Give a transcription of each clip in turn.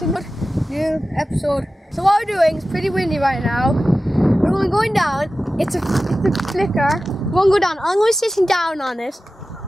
guys, to a new episode. So what we're doing is pretty windy right now. We're going going down. It's a it's a flicker. We're going to go down. I'm going to be sitting down on it,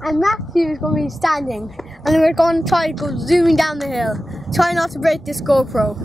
and Matthew is going to be standing. And we're going to try to go zooming down the hill. Try not to break this GoPro.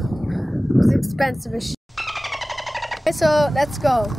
It's expensive as shit. Okay, so let's go.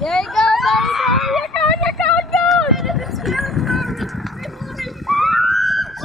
There you go, there you go, you're going, you're going down!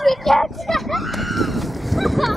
We can't Oh, oh, thank you, Chris!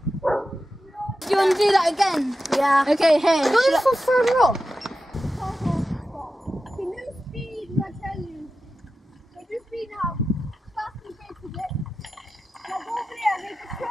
Do you want to do that again? Yeah. Okay, here. Go should I- for further up. Can you speed, I tell you? Can you speed now? Fast and break it. Now go over there, make it turn.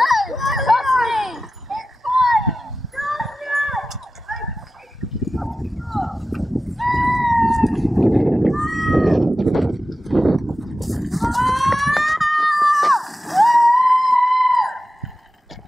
no, trust me. It's fine.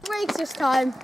Brakes this time.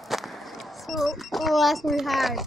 So, oh, that's really hard.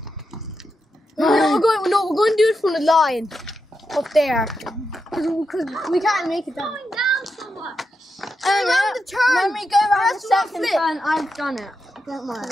No, we're going. No, we're going to do it from the line up there, because we can't make it down. Going down so much. And around the turn. When we go around the second flip. turn, I've done it. Don't worry.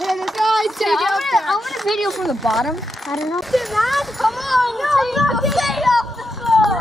Here, the guys, take I want, a, I want a video from the bottom. I don't know. Come on. No, not get it off the floor.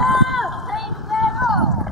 Take that off.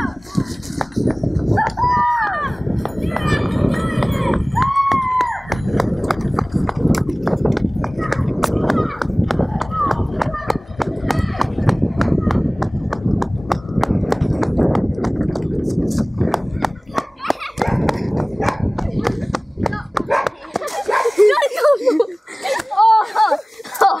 Oh, oh,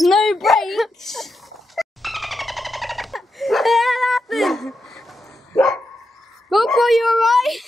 no brakes. GoPro, you alright?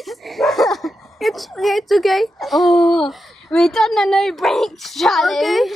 It's it's okay. Oh, we've done the no brakes challenge.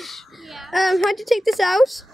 Um, how'd you take this out?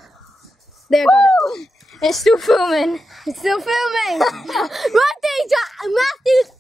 There, got it. It's still filming. It's still filming. Ja- Matthew's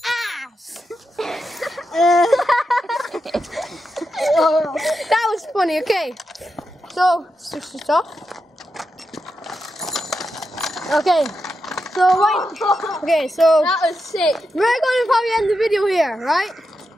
ass. Oh. That was funny. Okay, so switch this off. Okay, so right. Okay, so That was sick. we're gonna probably end the video here, right?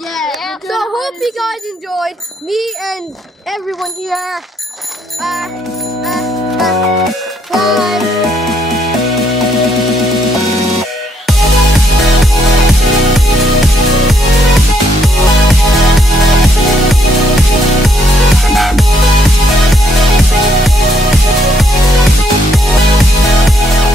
Yeah. yeah. So hope you guys enjoyed. Me and everyone here. Uh, uh, uh, bye.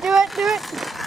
Do it, do it.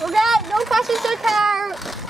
Okay, don't crash into the car.